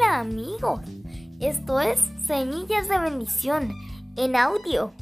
amigos. Esto es Semillas de Bendición en audio.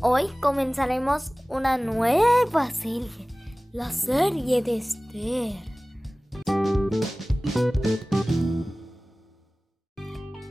Hoy comenzaremos una nueva serie, la serie de Esther.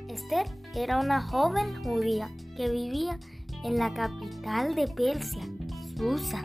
Esther era una joven judía que vivía en la capital de Persia, Susa.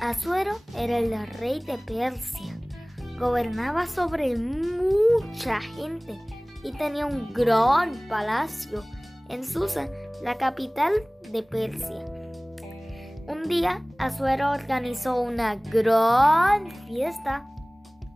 Asuero era el rey de Persia. Gobernaba sobre mucha gente y tenía un gran palacio en Susa, la capital de Persia. Un día, Asuero organizó una gran fiesta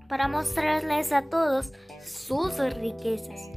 para mostrarles a todos sus riquezas.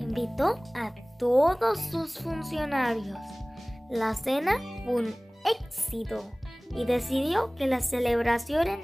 Invitó a todos sus funcionarios. La cena fue un éxito y decidió que las celebraciones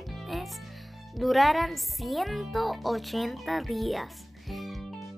duraran 180 días.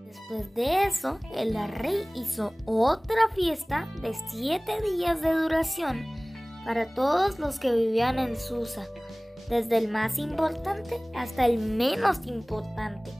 Después de eso, el rey hizo otra fiesta de 7 días de duración para todos los que vivían en Susa, desde el más importante hasta el menos importante.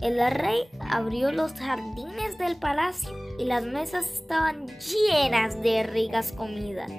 El rey abrió los jardines del palacio y las mesas estaban llenas de ricas comidas.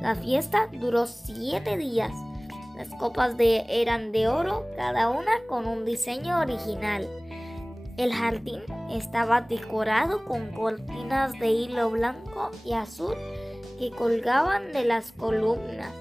La fiesta duró siete días. Las copas de, eran de oro, cada una con un diseño original. El jardín estaba decorado con cortinas de hilo blanco y azul que colgaban de las columnas.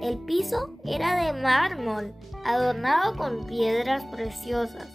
El piso era de mármol, adornado con piedras preciosas.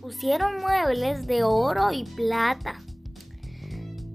Pusieron muebles de oro y plata.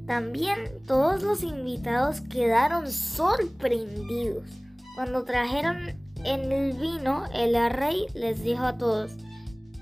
También todos los invitados quedaron sorprendidos. Cuando trajeron el vino, el rey les dijo a todos,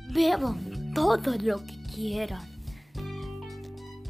beban todo lo que quieran.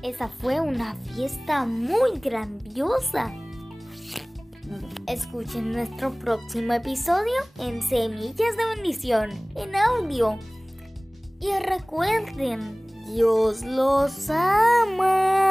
Esa fue una fiesta muy grandiosa. Escuchen nuestro próximo episodio en Semillas de Bendición en audio. Y recuerden, Dios los ama.